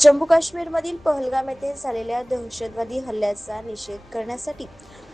जम्मू काश्मीरमधील पहलगाम येथे झालेल्या दहशतवादी हल्ल्याचा निषेध करण्यासाठी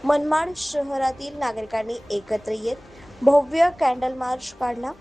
मनमाड शहरातील नागरिकांनी एकत्र येत भव्य कॅन्डल मार्च काढला.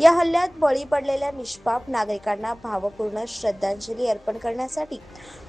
या हल्ल्यात बळी पडलेल्या निष्पाप नागरिकांना भावपूर्ण श्रद्धांजली अर्पण करण्यासाठी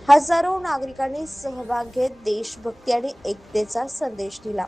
हजारो नागरिकांनी सहभाग घेत देशभक्ती आणि एकतेचा संदेश दिला.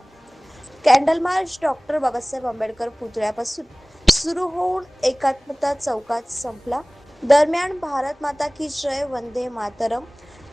Candle march doctor Babasaheb Ambedkar पुतळ्यापासून सुरू होऊन एकात्मता चौकात संपला. दरम्यान भारत माता की जय वंदे मातरम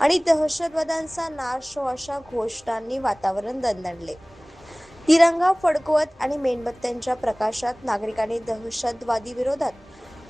आणि दहशतवाद्यांचा नाश हो अशा घोषणांनी वातावरण दणदणले. तिरंगा फडकवत आणि मेणबत्त्यांच्या प्रकाशात नागरिकांनी दहशतवादी विरोधात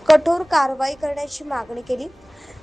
कठोर कारवाई करण्याची मागणी केली.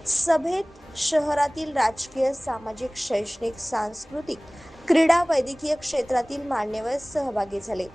सभेत शहरातील राजकीय सामाजिक शैक्षणिक सांस्कृतिक क्रीडा वैद्यकीय क्षेत्रातील मान्यवर सहभागी झाले.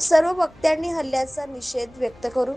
सर्व वक्त्यांनी हल्ल्याचा निषेध व्यक्त करून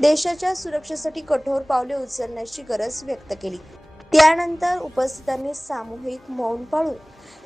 देशाच्या सुरक्षेसाठी कठोर पावले उचलण्याची गरज व्यक्त केली. त्यानंतर उपस्थितांनी सामूहिक मौन पाळून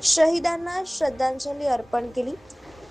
शहीदांना श्रद्धांजली अर्पण केली.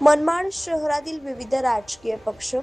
मनमाड शहरातील विविध राजकीय पक्ष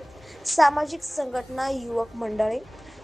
सामाजिक संघटना युवक मंडळे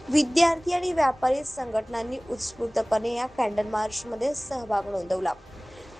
विद्यार्थी आणि व्यापारी संघटनांनी उत्स्फूर्तपणे या कॅन्डल मार्चमध्ये सहभाग नोंदवला.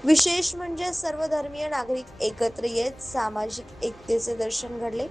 विशेष म्हणजे सर्व धर्मीय नागरिक एकत्र येत सामाजिक एकतेचे दर्शन घडले.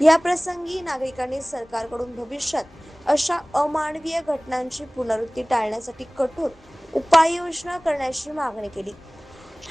या प्रसंगी नागरिकांनी सरकारकडून भविष्यात अशा अमानवीय घटनांची पुनरावृत्ती टाळण्यासाठी कठोर उपाययोजना करण्याची मागणी केली.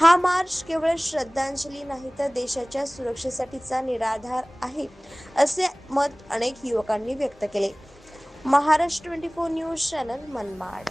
हा मार्च केवळ श्रद्धांजली नाही तर देशाच्या सुरक्षेसाठीचा निराधार आहे असे मत अनेक युवकांनी व्यक्त केले. Maharashtra twenty four news channel Manmad.